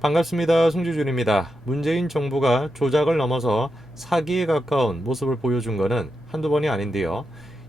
반갑습니다. 송주준입니다. 문재인 정부가 조작을 넘어서 사기에 가까운 모습을 보여준 것은 한두 번이 아닌데요.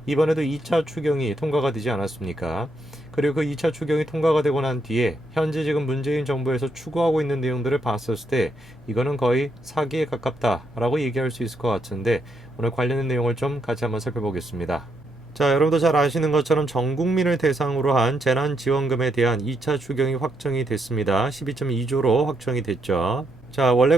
이번에도 2차 추경이 통과가 되지 않았습니까? 그리고 그 2차 추경이 통과가 되고 난 뒤에 현재 지금 문재인 정부에서 추구하고 있는 내용들을 봤었을 때 이거는 거의 사기에 가깝다라고 얘기할 수 있을 것 같은데 오늘 관련된 내용을 좀 같이 한번 살펴보겠습니다. 자, 여러분도 잘 아시는 것처럼 전 국민을 대상으로 한 재난지원금에 대한 2차 추경이 확정이 됐습니다. 12.2조로 확정이 됐죠. 자, 원래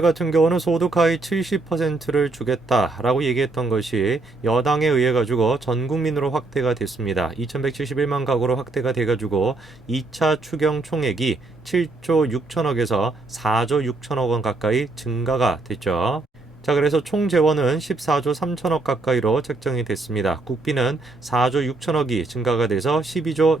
같은 경우는 소득 하위 70%를 주겠다라고 얘기했던 것이 여당에 의해 가지고 전 국민으로 확대가 됐습니다. 2171만 가구로 확대가 돼 가지고 2차 추경 총액이 7조 6천억에서 4조 6천억 원 가까이 증가가 됐죠. 자, 그래서 총 재원은 14조 3천억 가까이로 책정이 됐습니다. 국비는 4조 6천억이 증가가 돼서 12조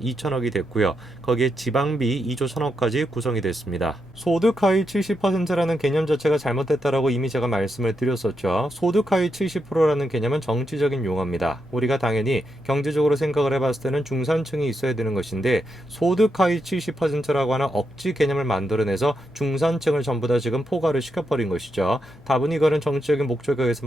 2천억이 됐고요. 거기에 지방비 2조 1천억까지 구성이 됐습니다. 소득 하위 70%라는 개념 자체가 잘못됐다라고 이미 제가 말씀을 드렸었죠. 소득 하위 70%라는 개념은 정치적인 용어입니다. 우리가 당연히 경제적으로 생각을 해봤을 때는 중산층이 있어야 되는 것인데 소득 하위 70%라고 하는 억지 개념을 만들어내서 중산층을 전부 다 지금 포괄을 시켜버린 것이죠. 답은 이거는 정 치적인 목적에 의해서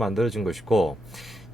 만들어진 것이고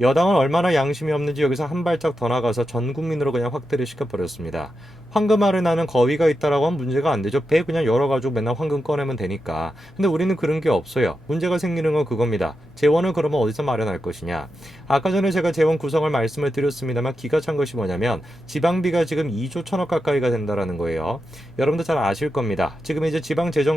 여당은 얼마나 양심이 없는지 여기서 한 발짝 더 나가서 전 국민으로 그냥 확대를 시켜버렸습니다. 황금알에 나는 거위가 있다라고 하면 문제가 안 되죠. 배 그냥 열어가지고 맨날 황금 꺼내면 되니까. 근데 우리는 그런 게 없어요. 문제가 생기는 건 그겁니다. 재원을 그러면 어디서 마련할 것이냐. 아까 전에 제가 재원 구성을 말씀을 드렸습니다만 기가 찬 것이 뭐냐면 지방비가 지금 2조 천억 가까이가 된다라는 거예요. 여러분도 잘 아실 겁니다. 지금 이제 지방 재정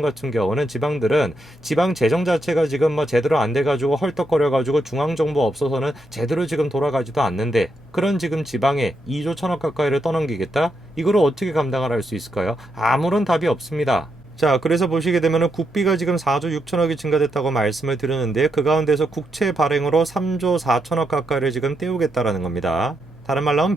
같은 경우는 지방들은 지방 재정 자체가 지금 뭐 제대로 안 돼 가지고 헐떡거려가지고 중앙 정부 없어서는 제대로 지금 돌아가지도 않는데 그런 지금 지방에 2조 천억 가까이를 떠넘기겠다? 이거를 어떻게 감당을 할 수 있을까요? 아무런 답이 없습니다. 자, 그래서 보시게 되면은 국비가 지금 4조 6천억이 증가됐다고 말씀을 드렸는데 그 가운데서 국채 발행으로 3조 4천억 가까이를 지금 떼우겠다라는 겁니다. 다른 말로 하면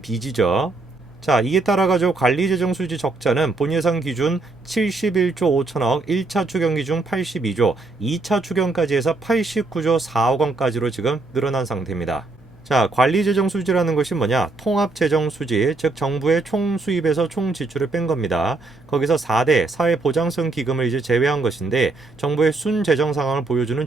빚이죠. 자, 이에 따라 가지고 관리 재정 수지 적자는 본 예상 기준 71조 5천억, 1차 추경 기준 82조, 2차 추경까지 해서 89조 4억 원까지로 지금 늘어난 상태입니다. 자, 관리 재정 수지라는 것이 뭐냐? 통합 재정 수지, 즉 정부의 총 수입에서 총 지출을 뺀 겁니다. 거기서 4대 사회 보장성 기금을 이제 제외한 것인데 정부의 순 재정 상황을 보여주는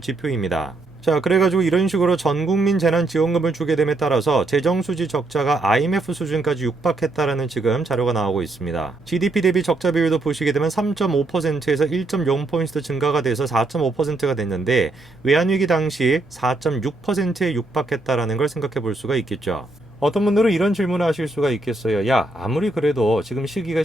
지표입니다. 자, 그래가지고 이런 식으로 전 국민 재난 지원금을 주게 됨에 따라서 재정 수지 적자가 IMF 수준까지 육박했다라는 지금 자료가 나오고 있습니다. GDP 대비 적자 비율도 보시게 되면 3.5%에서 1.0포인트 증가가 돼서 4.5%가 됐는데 외환위기 당시 4.6%에 육박했다라는 걸 생각해 볼 수가 있겠죠. 어떤 분들은 이런 질문을 하실 수가 있겠어요. 야, 아무리 그래도 지금 시기가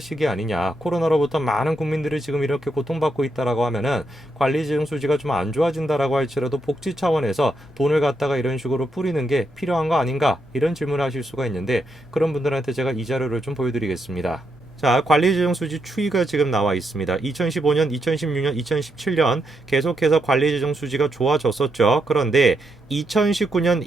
시기 아니냐. 코로나로부터 많은 국민들이 지금 이렇게 고통받고 있다라고 하면은 관리 재정 수지가 좀 안 좋아진다라고 할지라도 복지 차원에서 돈을 갖다가 이런 식으로 뿌리는 게 필요한 거 아닌가? 이런 질문을 하실 수가 있는데 그런 분들한테 제가 이 자료를 좀 보여드리겠습니다. 자, 관리재정 수지 추이가 지금 나와 있습니다. 2015년, 2016년, 2017년 계속해서 관리재정 수지가 좋아졌었죠. 그런데 2019년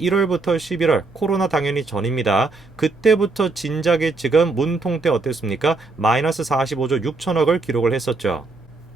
1월부터 11월, 코로나 당연히 전입니다. 그때부터 진작에 지금 문통 때 어땠습니까? 마이너스 45조 6천억을 기록을 했었죠.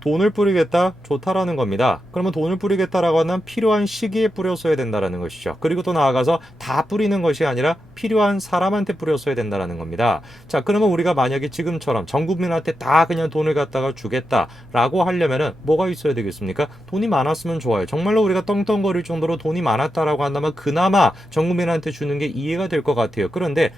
돈을 뿌리겠다 좋다라는 겁니다. 그러면 돈을 뿌리겠다라고 하면 필요한 시기에 뿌렸어야 된다라는 것이죠. 그리고 또 나아가서 다 뿌리는 것이 아니라 필요한 사람한테 뿌렸어야 된다라는 겁니다. 자, 그러면 우리가 만약에 지금처럼 전 국민한테 다 그냥 돈을 갖다가 주겠다라고 하려면은 뭐가 있어야 되겠습니까? 돈이 많았으면 좋아요. 정말로 우리가 떵떵거릴 정도로 돈이 많았다라고 한다면 그나마 전 국민한테 주는 게 이해가 될 것 같아요. 그런데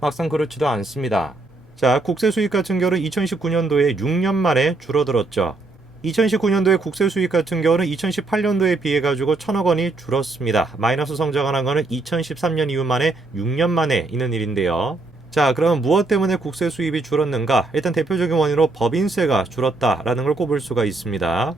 막상 그렇지도 않습니다. 자, 국세 수익 같은 경우는 2019년도에 6년 만에 줄어들었죠. 2019년도의 국세 수익 같은 경우는 2018년도에 비해 가지고 천억 원이 줄었습니다. 마이너스 성장한 거는 2013년 이후 만에 6년 만에 있는 일인데요. 자, 그럼 무엇 때문에 국세 수입이 줄었는가? 일단 대표적인 원인으로 법인세가 줄었다라는 걸 꼽을 수가 있습니다.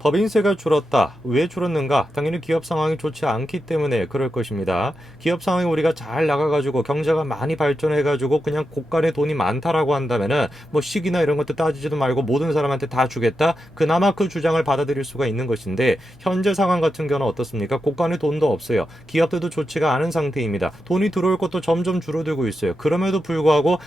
법인세가 줄었다. 왜 줄었는가? 당연히 기업 상황이 좋지 않기 때문에 그럴 것입니다. 기업 상황이 우리가 잘 나가가지고 경제가 많이 발전해가지고 그냥 곳간에 돈이 많다라고 한다면은 뭐 시기나 이런 것도 따지지도 말고 모든 사람한테 다 주겠다. 그나마 그 주장을 받아들일 수가 있는 것인데 현재 상황 같은 경우는 어떻습니까? 곳간에 돈도 없어요. 기업들도 좋지가 않은 상태입니다. 돈이 들어올 것도 점점 줄어들고 있어요. 그럼에도 불구하고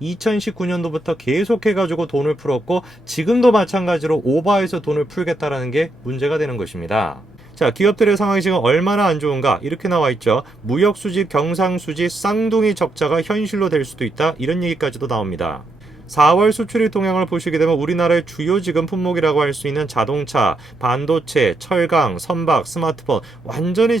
2019년도부터 계속해가지고 돈을 풀었고 지금도 마찬가지로 오버해서 돈을 풀겠다라는 게 문제가 되는 것입니다. 자, 기업들의 상황이 지금 얼마나 안 좋은가? 이렇게 나와 있죠. 무역 수지, 경상 수지, 쌍둥이 적자가 현실로 될 수도 있다. 이런 얘기까지도 나옵니다. 4월 수출입 동향을 보시게 되면 우리나라의 주요 지금 품목이라고 할 수 있는 자동차, 반도체, 철강, 선박, 스마트폰 완전히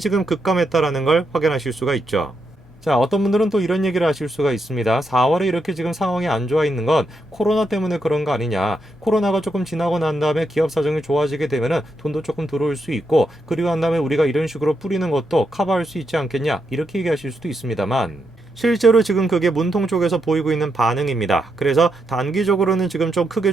지금 급감했다라는 걸 확인하실 수가 있죠. 자, 어떤 분들은 또 이런 얘기를 하실 수가 있습니다. 4월에 이렇게 지금 상황이 안 좋아 있는 건 코로나 때문에 그런 거 아니냐. 코로나가 조금 지나고 난 다음에 기업 사정이 좋아지게 되면은 돈도 조금 들어올 수 있고, 그리고 한 다음에 우리가 이런 식으로 뿌리는 것도 커버할 수 있지 않겠냐. 이렇게 얘기하실 수도 있습니다만, 실제로 지금 그게 문통 쪽에서 보이고 있는 반응입니다. 그래서 단기적으로는 지금 좀 크게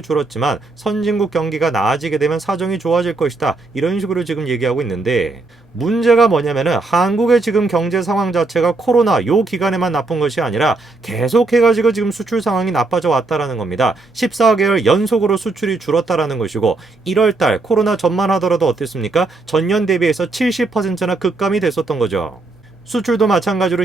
줄었지만 선진국 경기가 나아지게 되면 사정이 좋아질 것이다. 이런 식으로 지금 얘기하고 있는데 문제가 뭐냐면은 한국의 지금 경제 상황 자체가 코로나 요 기간에만 나쁜 것이 아니라 계속 해가지고 지금 수출 상황이 나빠져 왔다라는 겁니다. 14개월 연속으로 수출이 줄었다라는 것이고 1월달 코로나 전만 하더라도 어땠습니까? 전년 대비해서 70%나 급감이 됐었던 거죠. 수출도 마찬가지로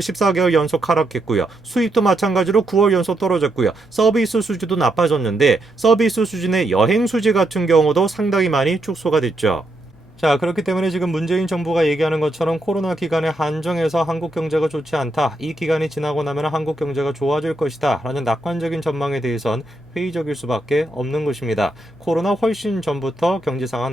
14개월 연속 하락했고요. 수입도 마찬가지로 9월 연속 떨어졌고요. 서비스 수지도 나빠졌는데 서비스 수준의 여행 수지 같은 경우도 상당히 많이 축소가 됐죠. 자, 그렇기 때문에 지금 문재인 정부가 얘기하는 것처럼 코로나 기간에 한정해서 한국 경제가 좋지 않다. 이 기간이 지나고 나면 한국 경제가 좋아질 것이다. 라는 낙관적인 전망에 대해선 회의적일 수밖에 없는 것입니다. 코로나 훨씬 전부터 경제 상황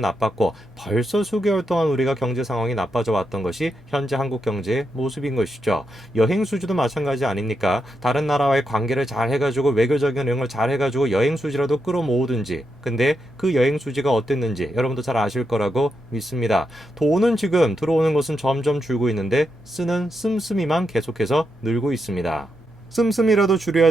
나빴고 벌써 수개월 동안 우리가 경제 상황이 나빠져 왔던 것이 현재 한국 경제의 모습인 것이죠. 여행 수지도 마찬가지 아닙니까? 다른 나라와의 관계를 잘 해가지고 외교적인 내용을 잘 해가지고 여행 수지라도 끌어모으든지. 근데 그 여행 수지가 어땠는지 여러분도 잘 아실 거라고 믿습니다. 돈은 지금 들어오는 것은 점점 줄고 있는데 쓰는 씀씀이만 계속해서 늘고 있습니다. 씀씀이라도 줄여야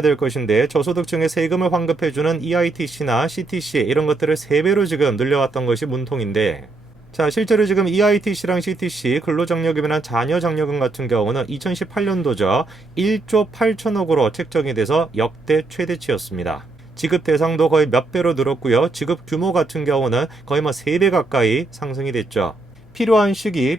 될 것인데 저소득층에 세금을 환급해주는 EITC나 CTC 이런 것들을 3배로 지금 늘려왔던 것이 문통인데 자, 실제로 지금 EITC랑 CTC 근로장려금이나 자녀장려금 같은 경우는 2018년도죠. 1조 8천억으로 책정이 돼서 역대 최대치였습니다. 지급 대상도 거의 몇 배로 늘었고요. 지급 규모 같은 경우는 거의 뭐 3배 가까이 상승이 됐죠. 필요한 시기,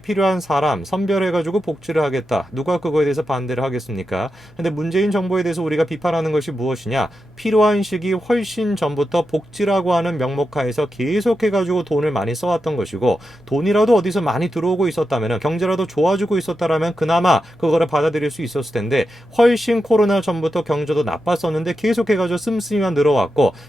필요한 사람 선별해가지고 복지를 하겠다. 누가 그거에 대해서 반대를 하겠습니까? 근데 문재인 정부에 대해서 우리가 비판하는 것이 무엇이냐? 필요한 시기 훨씬 전부터 복지라고 하는 명목하에서 계속해가지고 돈을 많이 써왔던 것이고 돈이라도 어디서 많이 들어오고 있었다면 경제라도 좋아지고 있었다라면 그나마 그거를 받아들일 수 있었을 텐데 훨씬 코로나 전부터 경제도 나빴었는데 계속해가지고 씀씀이만 늘어왔고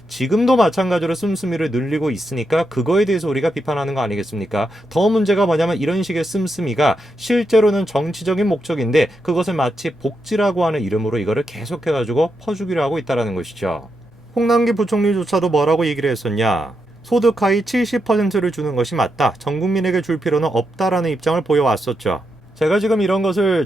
지금도 마찬가지로 씀씀이를 늘리고 있으니까 그거에 대해서 우리가 비판하는 거 아니겠습니까? 더 문제 가 뭐냐면 이런 식의 씀씀이가 실제로는 정치적인 목적인데 그것을 마치 복지라고 하는 이름으로 이거를 계속해가지고 퍼주기로 하고 있다라는 것이죠. 홍남기 부총리조차도 뭐라고 얘기를 했었냐? 소득 하위 70%를 주는 것이 맞다. 전 국민에게 줄 필요는 없다라는 입장을 보여왔었죠. 제가 지금 이런 것을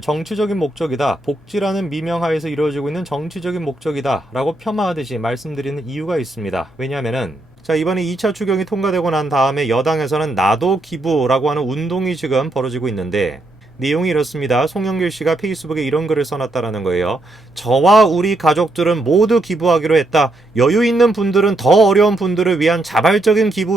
정치적인 목적이다, 복지라는 미명하에서 이루어지고 있는 정치적인 목적이다 라고 폄하하듯이 말씀드리는 이유가 있습니다. 왜냐하면은 자 이번에 2차 추경이 통과되고 난 다음에 여당에서는 나도 기부라고 하는 운동이 지금 벌어지고 있는데 내용이 이렇습니다. 송영길 씨가 페이스북에 이런 글을 써놨다라는 거예요. 저와 우리 가족들은 모두 기부하기로 했다. 여유 있는 분들은 더 어려운 분들을 위한 자발적인 기부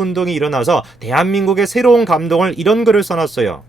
운동이 일어나서 대한민국의 새로운 감동을 이런 글을 써놨어요.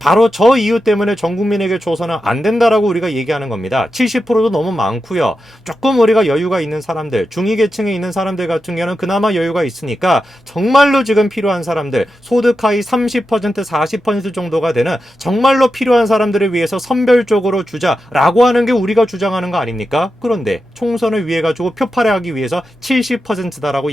바로 저 이유 때문에 전 국민에게 줘서는 안 된다라고 우리가 얘기하는 겁니다. 70%도 너무 많고요. 조금 우리가 여유가 있는 사람들, 중위 계층에 있는 사람들 같은 경우는 그나마 여유가 있으니까 정말로 지금 필요한 사람들, 소득 하위 30% 40% 정도가 되는 정말로 필요한 사람들을 위해서 선별적으로 주자라고 하는 게 우리가 주장하는 거 아닙니까? 그런데 총선을 위해 가지고 표파례하기 위해서 70%다라고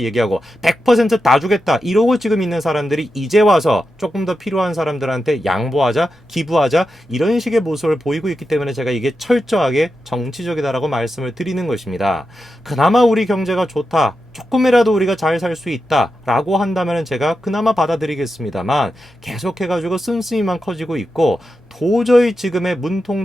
얘기하고 100%다 주겠다 이러고 지금 있는 사람들이 이제 와서 조금 더 필요한 사람들한테 양보하자 기부하자 이런 식의 모습을 보이고 있기 때문에 제가 이게 철저하게 정치적이다라고 말씀을 드리는 것입니다. 그나마 우리 경제가 좋다. 조금이라도 우리가 잘 살 수 있다라고 한다면 제가 그나마 받아들이겠습니다만 계속해가지고 씀씀이만 커지고 있고 도저히 지금의 문통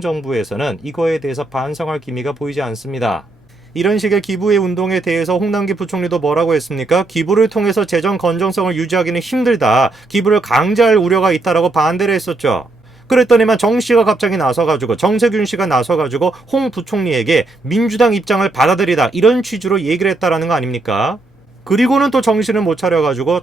정부에서는 이거에 대해서 반성할 기미가 보이지 않습니다. 이런 식의 기부의 운동에 대해서 홍남기 부총리도 뭐라고 했습니까? 기부를 통해서 재정 건정성을 유지하기는 힘들다. 기부를 강제할 우려가 있다라고 반대를 했었죠. 그랬더니만 정 씨가 갑자기 나서가지고 정세균 씨가 나서가지고 홍 부총리에게 민주당 입장을 받아들이다 이런 취지로 얘기를 했다라는 거 아닙니까? 그리고는 또 정신을 못 차려가지고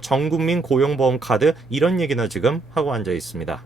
전국민 고용보험 카드 이런 얘기나 지금 하고 앉아 있습니다.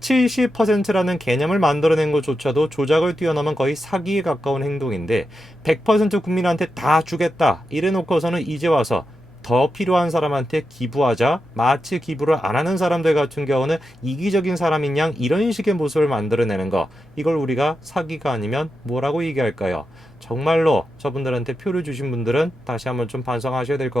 70%라는 개념을 만들어낸 것조차도 조작을 뛰어넘은 거의 사기에 가까운 행동인데 100% 국민한테 다 주겠다 이래놓고서는 이제 와서 더 필요한 사람한테 기부하자. 마치 기부를 안 하는 사람들 같은 경우는 이기적인 사람인 양 이런 식의 모습을 만들어내는 거. 이걸 우리가 사기가 아니면 뭐라고 얘기할까요? 정말로 저분들한테 표를 주신 분들은 다시 한번 좀 반성하셔야 될 것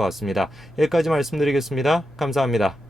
같습니다. 여기까지 말씀드리겠습니다. 감사합니다.